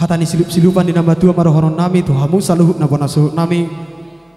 hatani silup-silupan di nama tua marohoron nami tuhamu saluhuk na bona suhuk nami.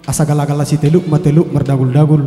Asa gala-gala si teluk mateluk merdagul-dagul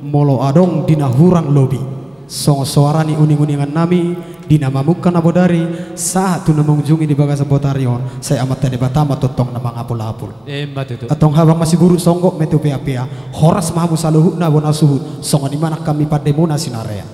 molo adong dina hurang lobi. Songo suarani uning-uningan nami dina mamukan abodari saat tu namungjungi di bagas botarion saya amat tadi batama totong namang apul-apul. Emma tutu. atong habang masih guru songgok metu pia-pia horas mahamu saluhuk na bona suhuk songo di mana kami pademuna sinarea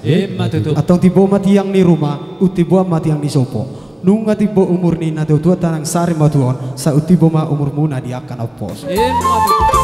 tutu. atong tibo mati yang ni rumah utibo mati yang ni sopo nunga tibo umur ni na tua tanang sari matuon sa utibo ma umur muna di akan opos tutu.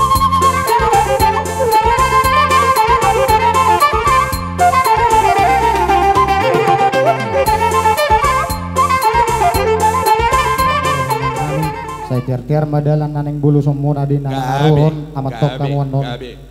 saya tiar-tiar madalan naneng bulu semua di nang Gabi, aruhon amat tok kamuan non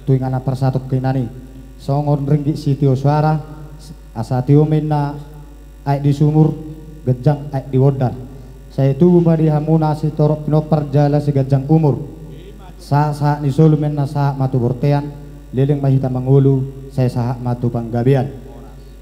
tuingan antar satu kinani songon ringgi sitio suara asa tio minna ai di sumur gejang di saya tubuh madi hamuna si torok pinopar jala si gejang umur. Sa sa ni menna sa matu bortean. Liling mahita mangulu saya sa matu panggabian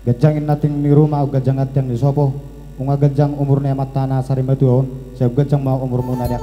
gejangin nating ni rumah o gejang at yang ni sopo kung gejang umur niya matana sa rimatuon saya gejang mau umur mo na dia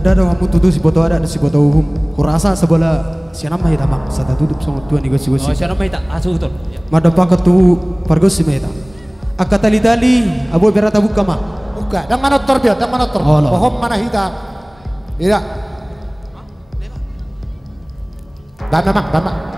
kanok poso Tada ada kamu tutu si boto ada si boto uhum kurasa sebelah siapa nama kita mak sata tutup sama tuan igo si Oh, siapa nama kita? Asuh betul. Ya. Mada pakat tu pargos si meta akatali tali abo berata buka mak Buka, dan manotor dia, dan manotor. Oh, lah. Pohon mana hita? Tidak. Dan memang, dan memang.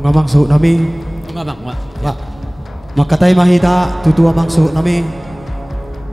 Mengamang suhuk nami. Bang, enggak. Pak Makatay mahita tutua mang suhuk nami.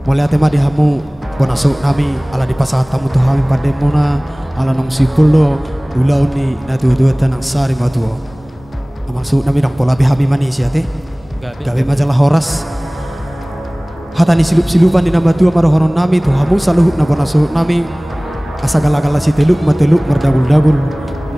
Mulai ate mah dihamu Bona suhuk nami. Ala di pasahat tamu tu hami pademona ala nong sipullo ulau ni na dua-dua tanang sari matuo Amang suhuk nami dang pola bihami manis ya teh Gabi. gawe majalah horas. Hatani silup-silupan di nama tua marohonon nami tu hamu saluhuk na bona suhuk nami. Asa gala-gala si teluk mateluk merdagul-dagul.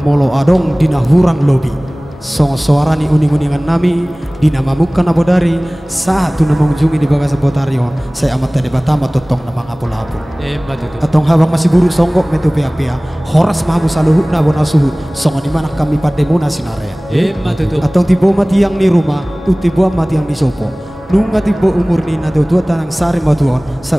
Molo adong dina hurang lobi songo suarani uning-uningan nami dina mamukan abodari saat tu namungjungi di bagas botarion saya amat tadi batama totong namang apul-apul Emma tutu. atong habang masih guru songgok metu pia-pia. Horas mahamu saluhuk na bona suhuk songo di mana kami pademuna sinarea Emma tutu. atong tibo mati yang ni rumah utibo mati yang di sopo nunga tibo umur ni na tua tanang sari matuon sa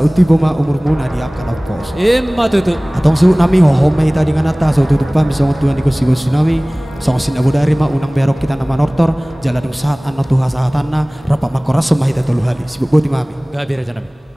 utibo ma umur muna di akan opos Emma tutu. atong su nami hoho mai tadi dengan ata so tutup pam song tuan iko sigo sinami song sin abu dari ma unang berok kita nama nortor jalan saat anna tuha sahatanna rapat makoras sumahita tolu hali sibuk boti mami Gabi raja.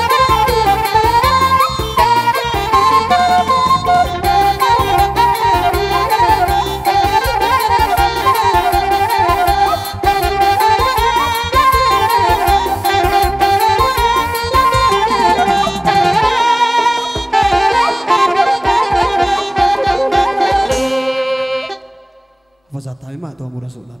Fazatai ma Tuhan muda sulam.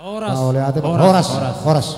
Horas. Nah, oleh hati Horas. horas, Horas. horas.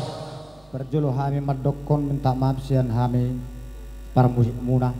Berjulu kami madokon minta maaf sian kami para musik muna.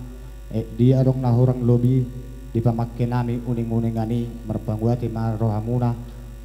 Eh dia dong nahurang lobi di pamakin nami uning-uning ani merpangguati marohamuna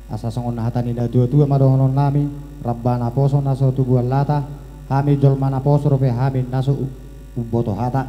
asa songon hatani da dua-dua marohonon nami rabbana poso naso tubuhan lata kami jol mana poso rope kami naso uboto hata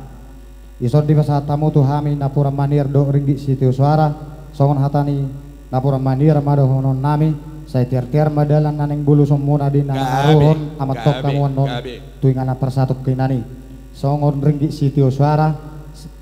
Isod di pasat tamu tu kami napura manir do ringgi sitio suara songon hatani napura manir marohonon nami. Saya tiar-tiar madalan naneng bulu somuna di nang Gabi, arohon amat tok kamuan non gabi. tuingana persatu kinani songon ringgi sitio suara.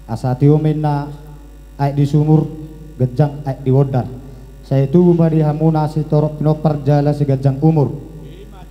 Asa tiumin na ay di sumur gejang ay di wodar. Saya tubuh di hamuna si torok pinopar jala si gejang umur.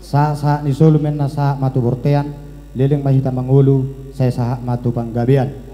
Sa sa ni sulumen na sa matu bortean. Liling mahita mangulu saya sa matu panggabian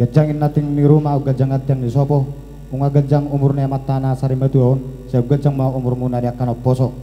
gejangin nating ni rumah o gejang atyang ni sopo unga gejang umur na matana sari matuon saya gejang mau umur muna di akan poso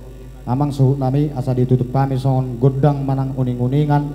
amang suhu nami asa ditutup kami songon godang manang uning-uningan.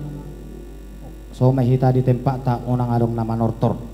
So mahita di tempat tak unang along nama nortor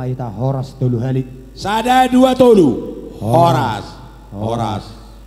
Mahita horas dulu halik Sada dua tolu. Horas. Horas.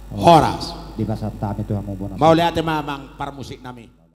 Horas. di pasar tami tu hamu bona Mau lihat mamang par musik nami.